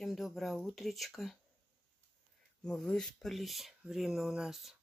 Всем доброе утречко. Мы выспались. Время у нас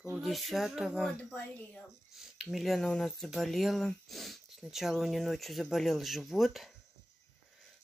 полдесятого. Милена у нас заболела. Сначала у нее ночью заболел живот.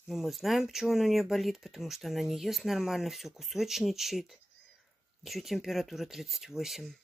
Ну, мы знаем, почему он у нее болит, потому что она не ест нормально, все кусочничает. Еще температура 38.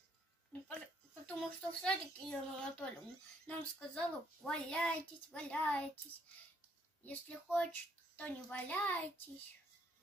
Ну, Потому что в садике Елена Анатольевна нам сказала, валяйтесь, валяйтесь. Если хочет, то не валяйтесь.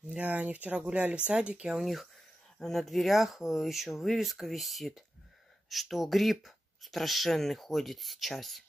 Да, они вчера гуляли в садике, а у них на дверях э, еще вывеска висит, что грипп страшенный ходит сейчас.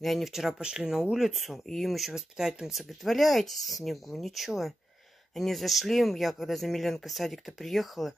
И они вчера пошли на улицу, и им еще воспитательница говорит, валяйтесь в снегу, ничего. Они зашли, я когда за Миленкой в садик-то приехала,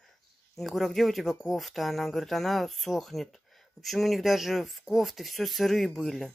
я говорю, а где у тебя кофта? Она говорит, она сохнет. В общем, у них даже в кофты все сырые были.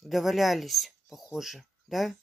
Довалялись, похоже, да?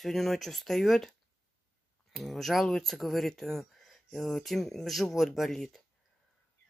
Сегодня ночью встает, э, жалуется, говорит, э, э, тем- живот болит.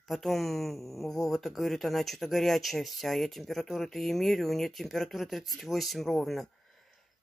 Потом Вова-то говорит, она что-то горячая вся. Я температуру-то ей меряю, у нее температура 38 ровно.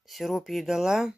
Сироп ей дала,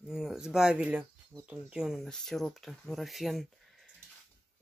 сбавили. Вот он, где он у нас сироп-то? Нурофен.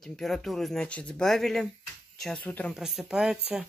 Температуру, значит, сбавили. Сейчас утром просыпается.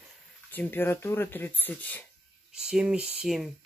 Температура 37,7.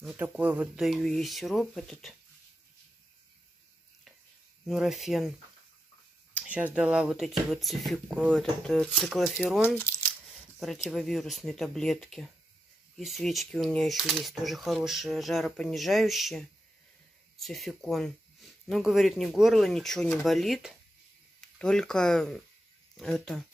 Вот такой вот даю ей сироп этот. Нурофен. Сейчас дала вот эти вот цифико, этот э, циклоферон, противовирусные таблетки. И свечки у меня еще есть, тоже хорошие, жаропонижающие. Цификон. Ну, говорит, ни горло, ничего не болит. Только это...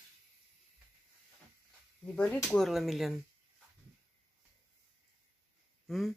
Не болит горло, Милен? М?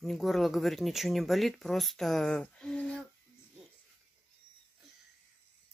Не горло, говорит, ничего не болит, просто... Меня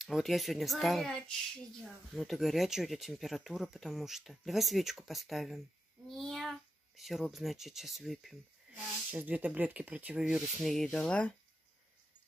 Вот я сегодня встала. горячая. Ну, ты горячая, у тебя температура, потому что... Давай свечку поставим. Не, Сироп, значит, сейчас выпьем. да. Сейчас две таблетки противовирусные ей дала.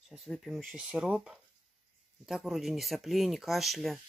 Сейчас выпьем еще сироп. И так вроде ни соплей, ни кашля.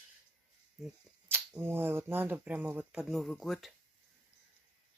Ой, вот надо прямо вот под Новый год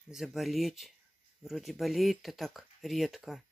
заболеть. Вроде болеет-то так редко.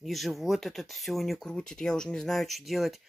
И живот этот все не крутит. Я уже не знаю, что делать.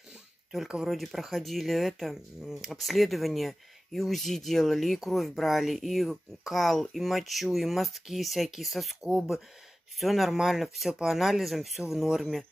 Только вроде проходили это обследование. И УЗИ делали, и кровь брали, и кал, и мочу, и мазки всякие, соскобы. Все нормально, все по анализам, все в норме.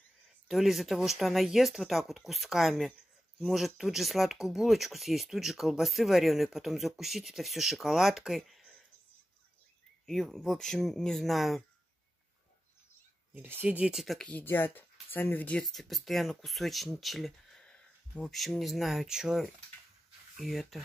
То ли из-за того, что она ест вот так вот кусками, может тут же сладкую булочку съесть, тут же колбасы вареную, потом закусить это все шоколадкой. И, в общем, не знаю. Или все дети так едят. Сами в детстве постоянно кусочничали. В общем, не знаю, что и это.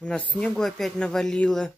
У нас снегу опять навалило.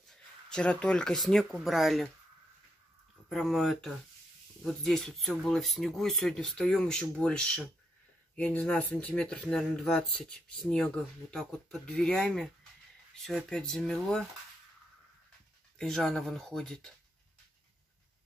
Вчера только снег убрали. Прямо это. Вот здесь вот все было в снегу, и сегодня встаем еще больше. Я не знаю, сантиметров, наверное, 20 снега. Вот так вот под дверями. Все опять замело. И Жанна вон ходит.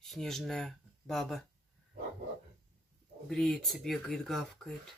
Снежная баба. Греется, бегает, гавкает.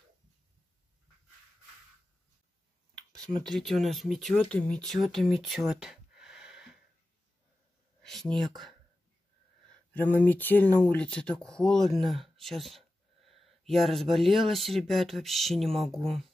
Посмотрите, у нас метет и метет и метет. Снег. Прямо метель на улице, так холодно. Сейчас я разболелась, ребят, вообще не могу.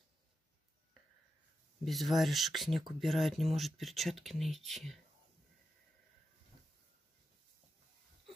Без варежек снег убирает, не может перчатки найти.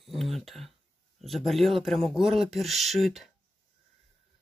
Вот. Заболела, прямо горло першит.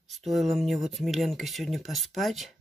Стоило мне вот с Миленкой сегодня поспать.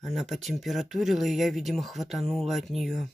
Она потемпературила, и я, видимо, хватанула от нее.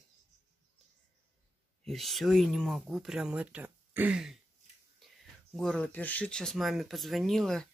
И все, и не могу прям это... Горло першит. Сейчас маме позвонила.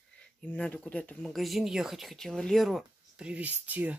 Им надо куда-то в магазин ехать. Хотела Леру привезти.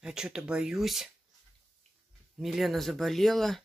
А что-то боюсь. Милена заболела.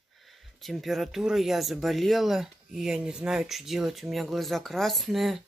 Температура, я заболела. И я не знаю, что делать. У меня глаза красные.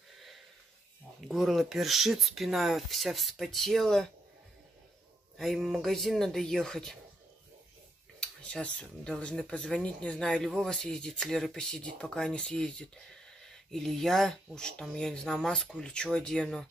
Горло першит, спина вся вспотела. А им в магазин надо ехать. Сейчас должны позвонить, не знаю, или Вова съездит с Лерой посидит, пока они съездят. Или я, уж там, я не знаю, маску или что одену.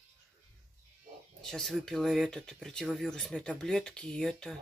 Сейчас выпила этот противовирусные таблетки, и это...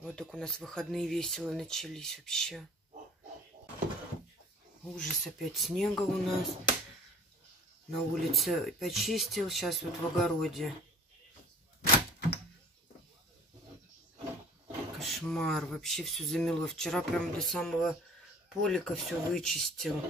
Вот так у нас выходные весело начались вообще. Ужас, опять снега у нас. На улице почистил, сейчас вот в огороде. Кошмар, вообще все замело. Вчера прям до самого полика все вычистил.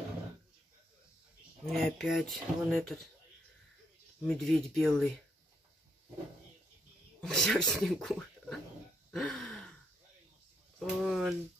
И опять вон этот медведь белый. Все в снегу. Он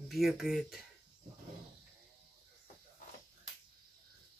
бегает.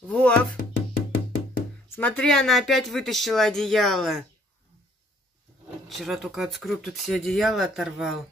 Вов, смотри, она опять вытащила одеяло. Вчера только отскреб, тут все одеяла оторвал.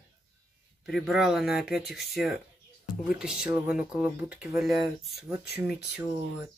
Прибрал, она опять их все вытащила, вон около будки валяются. Вот что метет.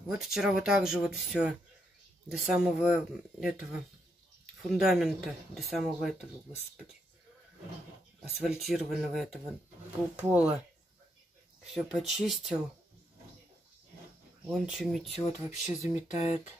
Вот вчера вот так же вот все до самого этого фундамента, до самого этого, господи, асфальтированного этого пола. Все почистил. Вон что метет, вообще заметает.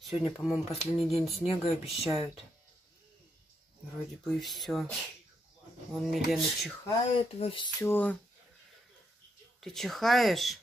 Сегодня, по-моему, последний день снега обещают. Вроде бы и все. Вон Милена чихает во все. Ты чихаешь?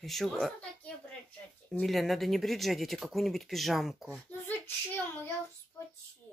Еще... Можно такие бриджи Милен, надо не бриджи одеть, а какую-нибудь пижамку. Ну зачем? Я.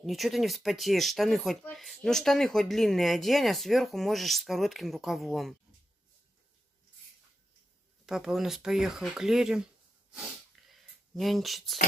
Ничего ты не вспотеешь. Штаны хоть... Вспотею. Ну, штаны хоть длинные одень, а сверху можешь с коротким рукавом. Папа у нас поехал к Лере нянчиться.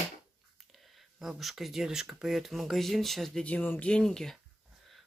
Бабушка с дедушкой поедут в магазин. Сейчас дадим им деньги.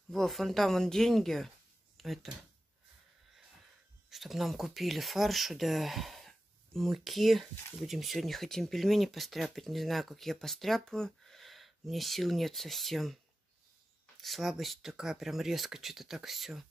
Вов, вон там вон деньги. Это. Чтобы нам купили фаршу, да муки. Будем сегодня хотим пельмени постряпать. Не знаю, как я постряпаю. Мне сил нет совсем. Слабость такая, прям резко что-то так все.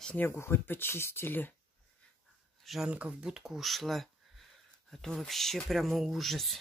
Снегу хоть почистили. Жанка в будку ушла. А то вообще прямо ужас.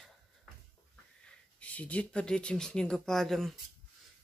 Сидит под этим снегопадом.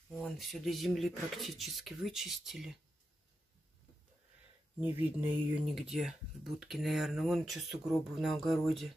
Вон, все до земли практически вычистили. Не видно ее нигде в будке, наверное. Вон что сугробы на огороде.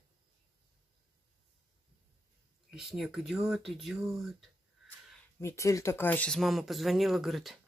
И снег идет, идет. Метель такая. Сейчас мама позвонила, говорит,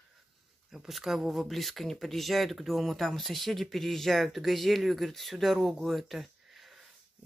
пускай Вова близко не подъезжает к дому. Там соседи переезжают газелью, говорит, всю дорогу это.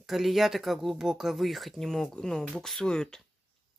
Колея такая глубокая, выехать не могут. Ну, буксуют.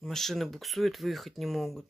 Машины буксуют, выехать не могут.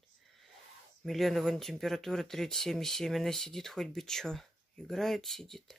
Милена, вон температура 37,7. Она сидит хоть бы что. Играет, сидит.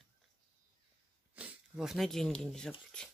Вов, на деньги не забудь.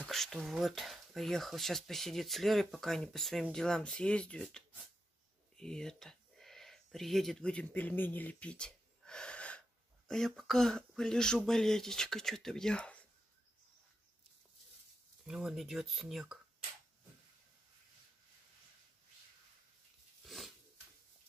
Так что вот, поехал. Сейчас посидит с Лерой, пока они по своим делам съездят. И это, приедет, будем пельмени лепить. А я пока полежу маленечко, что-то мне. Ну, вон идет снег.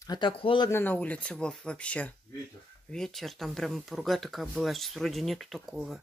А так холодно на улице, Вов, вообще. Ветер. Ветер, там прямо пурга такая была. Сейчас вроде нету такого.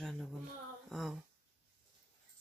Мам, А,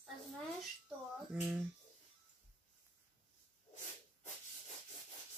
а знаешь что? м.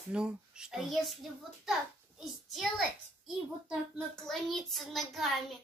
Ну, А что? если вот так сделать и вот так наклониться ногами,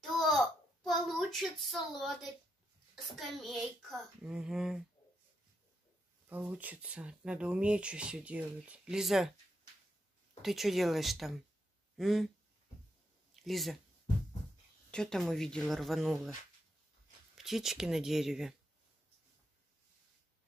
то получится лодочь скамейка. Угу. Получится. Надо уметь все делать. Лиза, ты что делаешь там? М? Лиза, что там увидела, рванула? Птички на дереве.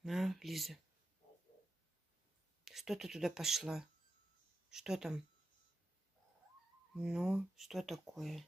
А, Лиза? Что ты туда пошла? Что там? Ну, что такое?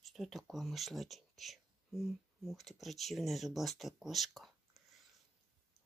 Что такое, мой сладенький? М? Ух ты, противная зубастая кошка.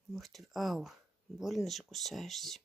Ух ты, ау, больно же кусаешься.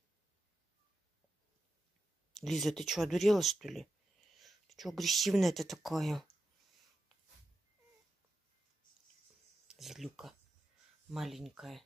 Лиза, ты что, одурела, что ли? Что, агрессивная ты такая? Злюка маленькая.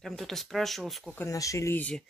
Там кто-то спрашивал, сколько нашей Лизе.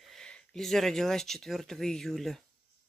Лиза родилась 4 июля.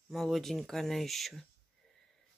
Молоденькая она еще.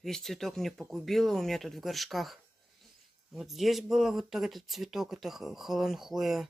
Весь цветок мне погубила. У меня тут в горшках. Вот здесь было вот так этот цветок, это х- холанхоя.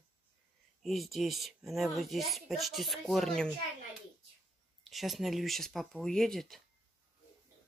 И здесь. Она его Мам, здесь почти с корнем. Сейчас налью, сейчас папа уедет.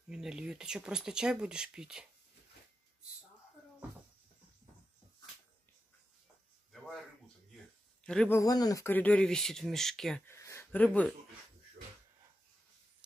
Не налью. Ты что, просто чай будешь пить? Рыба вон она в коридоре висит в мешке. Рыбу...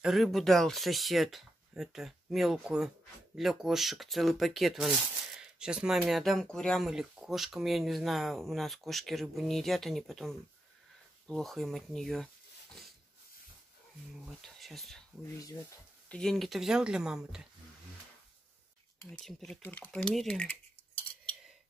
Рыбу дал сосед. Это, мелкую. Для кошек. Целый пакет вон. Сейчас маме отдам курям или кошкам. Я не знаю, у нас кошки рыбу не едят. Они потом плохо им от нее. Вот. Сейчас увезет. Ты деньги-то взял для мамы-то? Угу. Температурку померяем.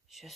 Сейчас.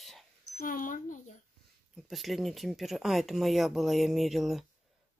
Мама, можно я? Последняя температура... А, это моя была, я мерила.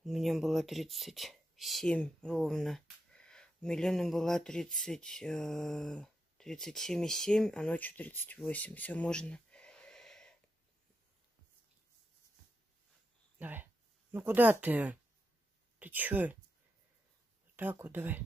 У меня была 37 ровно. У Милены была 30... Э, 37,7, а ночью 38. Все, можно. Давай. Ну, куда ты? Ты чё? Так вот, давай.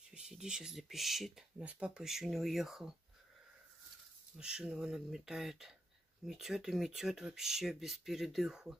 Все, сиди, сейчас запищит. У нас папа еще не уехал. Машину он обметает. Метет и метет вообще без передыху.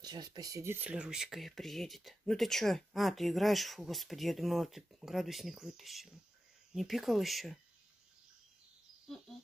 Сейчас посидит с Леруськой и приедет. Ну ты чё? А, ты играешь? Фу, господи, я думала, ты градусник вытащила. Не пикал еще? М-м.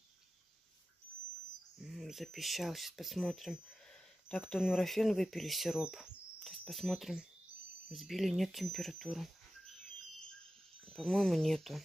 Запищал. Сейчас посмотрим. Так-то нурофен выпили сироп. Сейчас посмотрим. Сбили, нет температуры. По-моему, нету.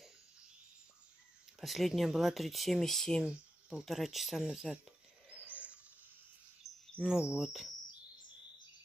Последняя была 37,7 полтора часа назад. Ну вот.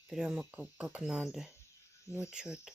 Прямо как, как надо. Ну что это?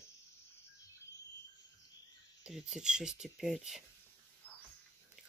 36,5.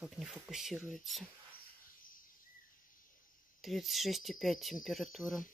Как не фокусируется. 36,5 температура.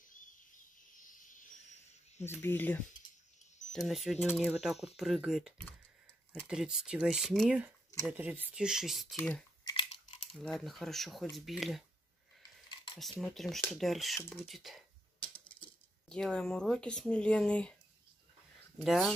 Сбили. Это на сегодня у нее вот так вот прыгает. От 38 до 36. Ладно, хорошо, хоть сбили. Посмотрим, что дальше будет. Делаем уроки с Миленой. Да,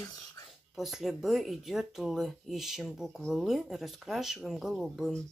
после Б идет Л. Ищем букву Л и раскрашиваем голубым.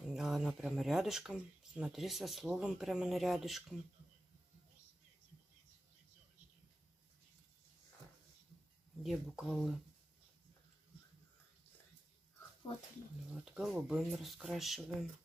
Да, она прямо рядышком. Смотри, со словом прямо на рядышком. Где буква Л? Вот, вот голубым раскрашиваем.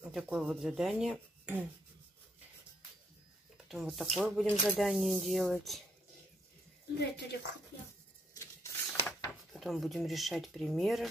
Вот такое вот задание. Потом вот такое будем задание делать. Потом будем решать примеры.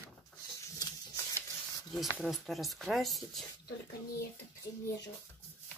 Здесь просто раскрасить. Только не это примеры.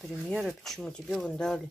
Примеры? Почему? Тебе вон дали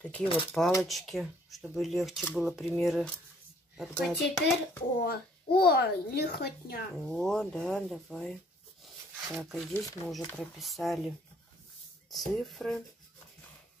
такие вот палочки, чтобы легче было примеры отгадать. А теперь О. О, лихотня. О, да, давай. Так, а здесь мы уже прописали цифры.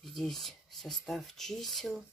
Здесь состав чисел.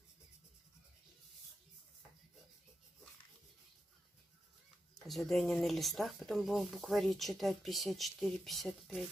Задание на листах, потом будем в букваре читать 54, 55.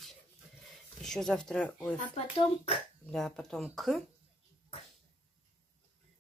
Еще завтра... Ой, а потом к. Да, потом к.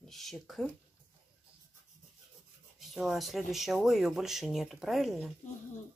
Еще к. Все, а следующая О ее больше нету, правильно? Угу.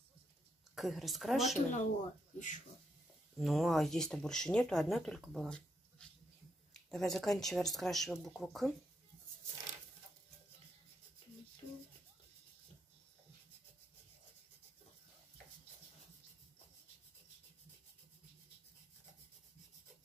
К раскрашиваем. Вот О еще. Ну, а здесь-то больше нету, одна только была. Давай заканчивай, раскрашивай букву К.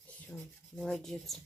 Все, молодец.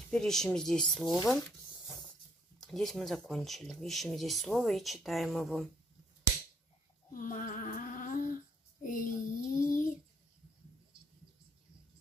Теперь ищем здесь слово. Здесь мы закончили. Ищем здесь слово и читаем его. Мали...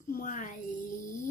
Малина.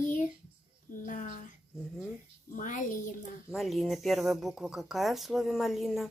Угу. Малина. Малина. Первая буква какая в слове малина?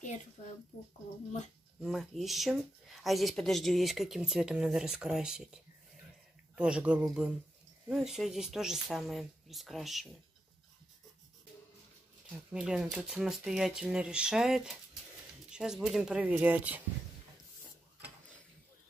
Первая буква М. М. Ищем. А здесь, подожди, здесь каким цветом надо раскрасить? Тоже голубым. Ну и все, здесь то же самое раскрашиваем. Так, Милена тут самостоятельно решает. Сейчас будем проверять.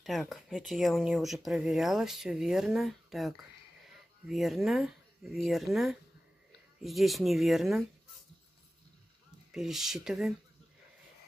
Так, эти я у нее уже проверяла. Все верно. Так, верно, верно. Здесь неверно. Пересчитываем.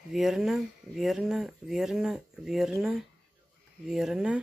Верно, верно, верно, верно, верно.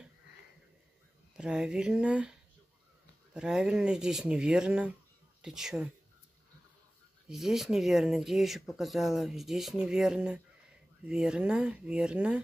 Правильно. Правильно, здесь неверно. Ты чё? Здесь неверно. Где я еще показала? Здесь неверно. Верно, верно,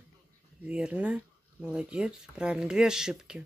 Верно. Молодец. Правильно. Две ошибки.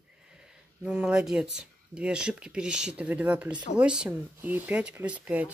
Ну, молодец. Две ошибки пересчитывай. 2 плюс 8 и 5 плюс 5.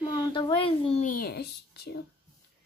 Мам, давай вместе.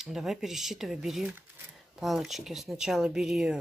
Давай пересчитывай, бери палочки. Сначала бери...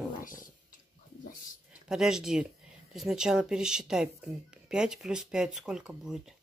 Подожди. Ты сначала пересчитай. 5 плюс 5 сколько будет?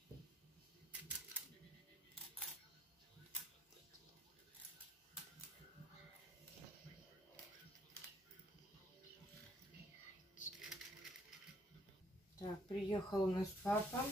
Так, приехал у нас папа,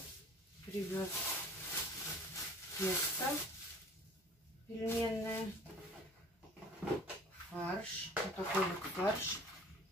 привез тесто пельменное, фарш, вот такой вот фарш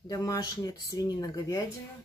домашний, это свинина, говядина.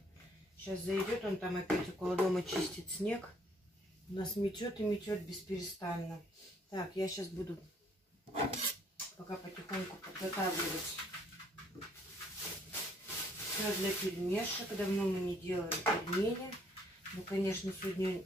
Сейчас зайдет, он там опять около дома чистит снег. У нас метет и метет бесперестанно. Так, я сейчас буду пока потихоньку подготавливать все для пельмешек. Давно мы не делали пельмени. Ну, конечно, сегодня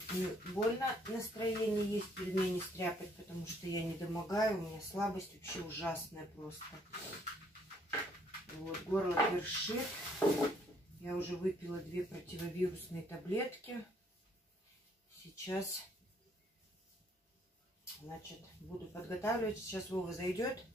больно настроение есть пельмени стряпать, потому что я не домогаю. У меня слабость вообще ужасная просто. Вот, горло першит. Я уже выпила две противовирусные таблетки. Сейчас, значит, буду подготавливать. Сейчас Вова зайдет,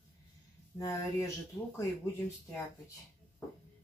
нарежет лука и будем стряпать.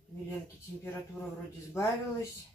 Миленки температура вроде сбавилась.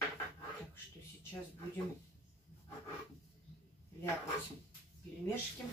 Так что сейчас будем ляпать пельмешки.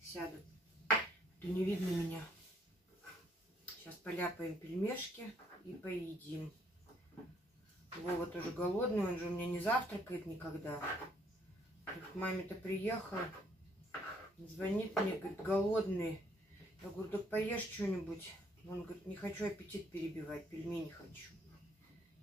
Сяду. То не видно меня. Сейчас поляпаем пельмешки и поедим. Вова тоже голодный, он же у меня не завтракает никогда. Маме-то приехал, звонит мне, говорит, голодный. Я говорю, так поешь что-нибудь. Он говорит, не хочу аппетит перебивать, пельмени хочу.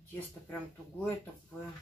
Тесто прям тугое такое.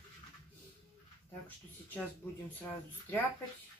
Так что сейчас будем сразу стряпать,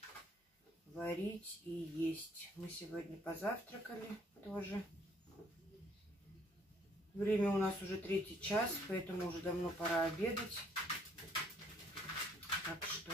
варить и есть. Мы сегодня позавтракали тоже. Время у нас уже третий час, поэтому уже давно пора обедать. Так что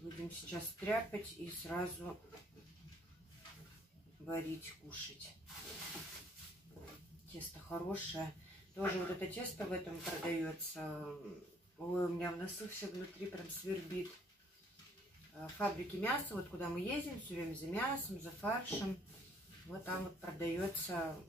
будем сейчас стряпать и сразу варить, кушать. Тесто хорошее. Тоже вот это тесто в этом продается. Ой, у меня в носу все внутри прям свербит. Э, фабрики мяса, вот куда мы ездим, все время за мясом, за фаршем. Вот там вот продается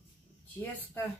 тесто.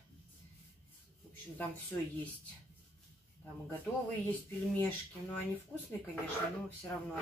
В общем, там все есть. Там готовые есть пельмешки. Но они вкусные, конечно, но все равно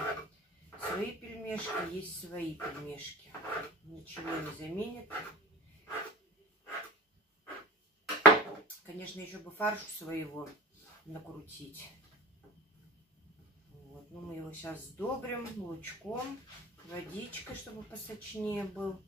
свои пельмешки, есть свои пельмешки. Ничего не заменит. Конечно, еще бы фаршу своего накрутить. Вот. Ну, мы его сейчас сдобрим лучком, водичкой, чтобы посочнее был.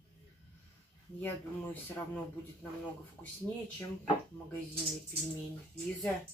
Я думаю, все равно будет намного вкуснее, чем в магазине пельмени. Лиза,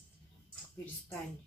перестань.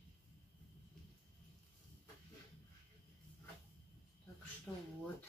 что вот.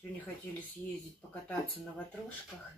Сегодня хотели съездить покататься на ватрушках.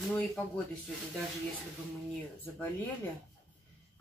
Но и погода сегодня, даже если бы мы не заболели,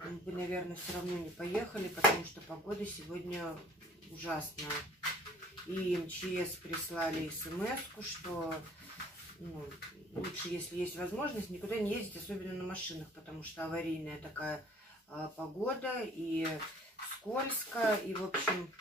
мы бы, наверное, все равно не поехали, потому что погода сегодня ужасная. И МЧС прислали смс что ну, лучше, если есть возможность, никуда не ездить, особенно на машинах, потому что аварийная такая а, погода, и скользко. И, в общем,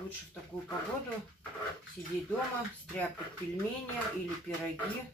лучше в такую погоду сидеть дома, стряпать пельмени или пироги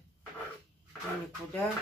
и никуда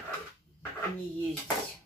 не ездить.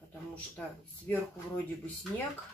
Потому что сверху вроде бы снег,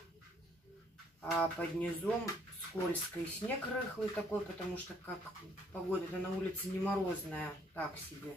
а под низом скользкий снег рыхлый такой, потому что как погода-то на улице не морозная, так себе.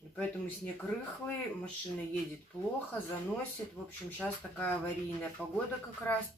И поэтому снег рыхлый, машина едет плохо, заносит. В общем, сейчас такая аварийная погода как раз,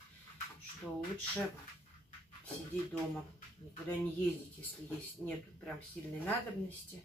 что лучше сидеть дома. Никуда не ездить, если есть нет прям сильной надобности.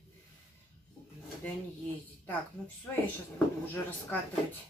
Никуда не ездить. Так, ну все, я сейчас буду уже раскатывать.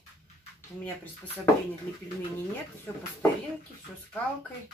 У меня приспособлений для пельменей нет. Все по старинке, все скалкой.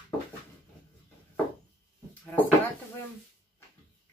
Раскатываем.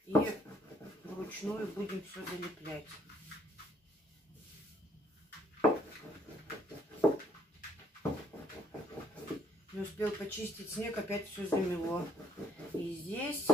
И вручную будем все залеплять. Не успел почистить снег, опять все замело. и здесь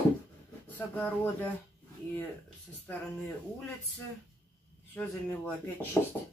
с огорода, и со стороны улицы. Все замело, опять чистит.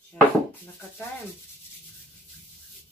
Сейчас накатаем,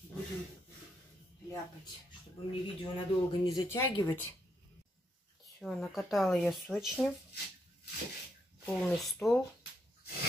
будем ляпать, чтобы мне видео надолго не затягивать. Все, накатала я сочни. Полный стол.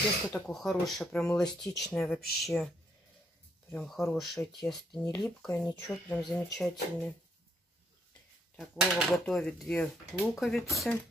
Тесто такое хорошее, прям эластичное вообще. Прям хорошее тесто, не липкое, ничего, прям замечательное. Так, Вова готовит две луковицы.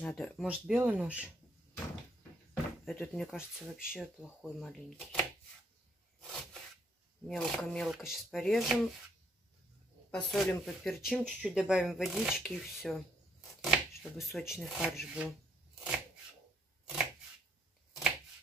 Надо, может, белый нож? Этот, мне кажется, вообще плохой маленький. Мелко-мелко сейчас порежем. Посолим, поперчим, чуть-чуть добавим водички и все. Чтобы сочный фарш был.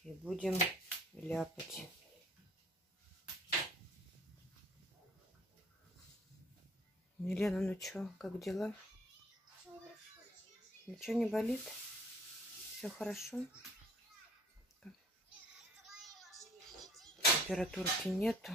И будем ляпать. Милена, ну что, как дела? Ничего не болит? Все хорошо? Температурки нету.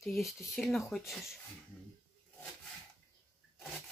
Ты есть ты сильно хочешь?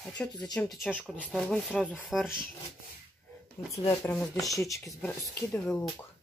А что ты, зачем ты чашку достал? Вон сразу фарш. Вот сюда прямо с дощечки скидывай лук.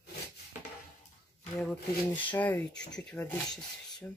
Я его перемешаю и чуть-чуть воды сейчас все.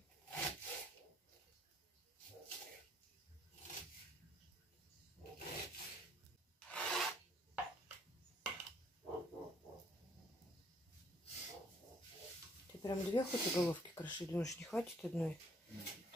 Прям две хоть головки кроши, думаешь, не хватит одной?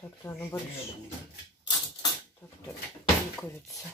Так-то она большая. Так-то луковица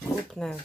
крупная.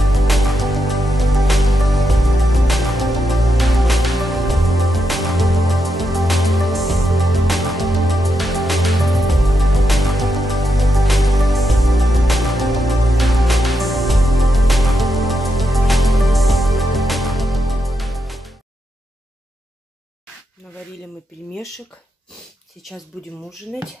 Ужинать.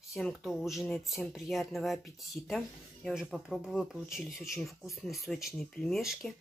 Всем, кто ужинает, всем приятного аппетита. Я уже попробовала, получились очень вкусные, сочные пельмешки.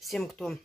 Всем, кто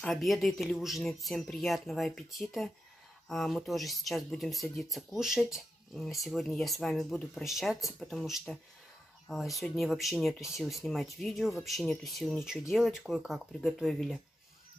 обедает или ужинает, всем приятного аппетита. А, мы тоже сейчас будем садиться кушать. Сегодня я с вами буду прощаться, потому что а, сегодня вообще нету сил снимать видео, вообще нету сил ничего делать. Кое-как приготовили,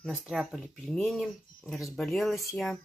настряпали пельмени, разболелась я.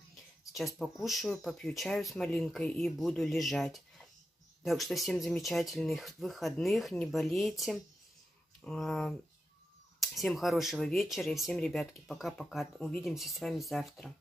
Сейчас покушаю, попью чаю с малинкой и буду лежать. Так что всем замечательных выходных, не болейте. А, всем хорошего вечера и всем, ребятки, пока-пока. Увидимся с вами завтра.